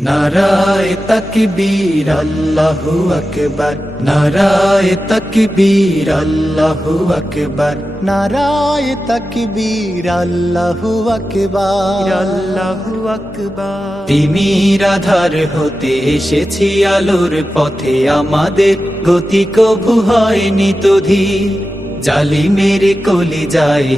নারায় তকবীর আল্লাহু আকবার। নারায় তকবীর আল্লাহু আকবার। নারায় তকবীর আল্লাহু আকবার। আল্লাহু আকবার। তিমির আধার হতে এসেছি আলোর পথে আমাদের গতি কভু হয়নি তো ধীর। জালি মেরে কলি যায়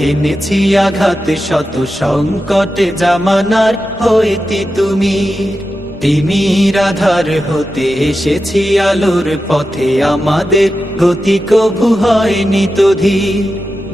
হেনেছি আঘাত শত সংকটে জামানার হইতি তুমি। তিমির আধার হতে এসেছি আলোর পথে। আমাদের গতি কভু হয়নি তো ধীর।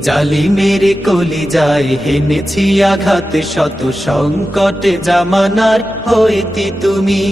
জালি মেরে কলি যায় হেনেছি আঘাত, শত সংকটে জামানার হইতি তুমি।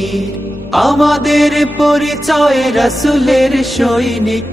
আমাদের পরিচয় রসুলের সৈনিক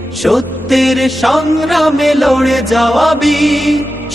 সত্যের সংগ্রামে লড়ে যাওয়াবি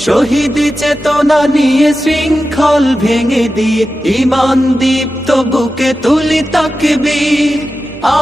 শহীদ চেতনা নিয়ে শৃঙ্খল ভেঙে দিয়ে ইমান দীপ্ত বুকে তুলি তাকবীর।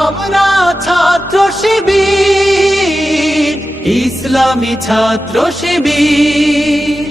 আমরা ছাত্র শিবির, ইসলামী ছাত্র শিবির।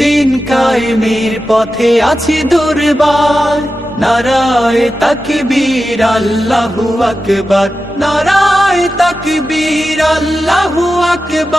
দিন কায়েমের পথে আছি দুর্বার। নারায় তাকবীর আল্লাহু আকবার। নারায় তাকবীর আল্লাহু আকবার।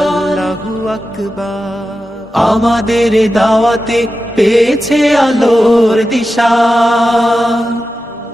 আল্লাহু আকবার। আমাদের দাওয়াতে পেয়েছে আলোর দিশা।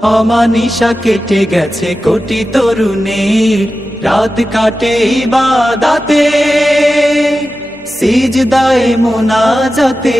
অমানিশা কেটে গেছে কোটি তরুণের রাত কাটে ইবাদাতে সিজদায় মোনাজাতে।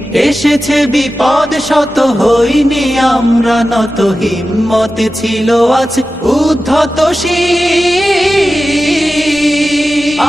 এসেছে বিপদ শত হইনি, আমরা নত হিম্মত ছিল আজ উদ্ধত।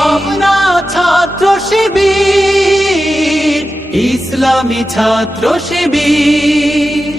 আমরা ছাত্র শিবির, ইসলামী ছাত্র শিবির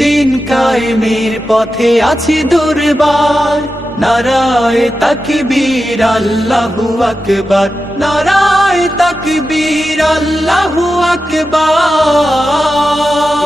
দিন কায়েমের পথে আছি দুর্বার, নারায় তাকবীর, আল্লাহু আকবার, নারায় তাকবীর আল্লাহু আকবার।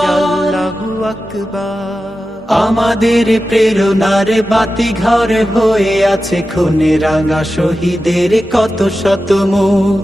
আল্লাহু আকবার। আমাদের প্রেরণার বাতি ঘর হয়ে আছে খুনে রাঙা শহীদের কত শত মুখ।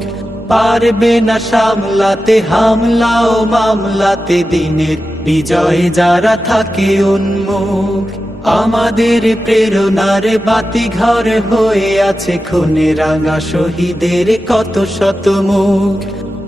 পারবে না সামলাতে হামলা ও মামলাতে দিনের বিজয় যারা থাকে উন্মুখ আমাদের প্রেরণার বাতি ঘর হয়ে আছে খুনে রাঙা শহীদের কত শত মুখ।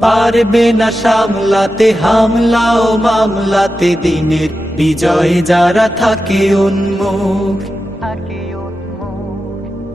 পারবে না সামলাতে হামলা ও মামলাতে দিনের বিজয় যারা থাকে উন্মুখ।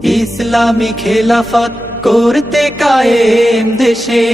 ইসলামী খেলাফত করতে কায়েম দেশে।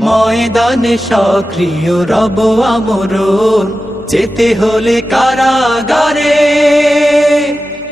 ময়দানে সক্রিয় রব আমরণ। যেতে হলে কারাগারে,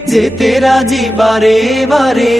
যেতে রাজি বারে বারে।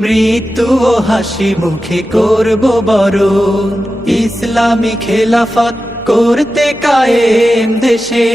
মৃত্যু হাসি মুখে করব বরণ। ইসলামী খেলাফত করতে কায়েম দেশে।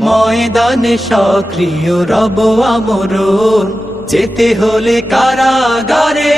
ময়দানে সক্রিয় রব আমরণ। যেতে হলে কারাগারে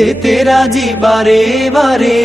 যেতে রাজি বারে বারে।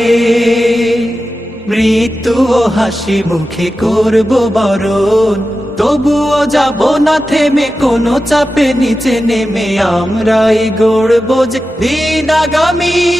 মৃত্যু হাসি মুখে করব বরণ। তবুও যাব না থেমে, কোনো চাপে নিচে নেমে আমরাই গড়ব যে দিন আগামী।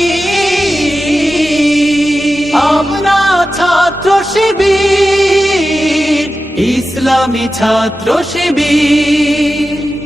আমরা ছাত্র শিবির, ইসলামী ছাত্র শিবির।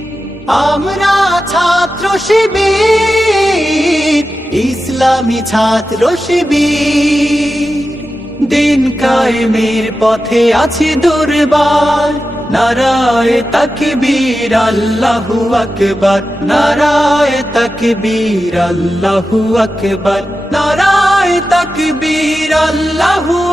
আমরা ছাত্র শিবির ইসলামী ছাত্র শিবির দিন কায়েমের পথে আছি দুর্বার। নারায় তাকবীর, আল্লাহু আকবার। নারায় তাকবীর, আল্লাহু আকবার। নারায় তাকবীর, আল্লাহু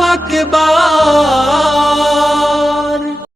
আকবার।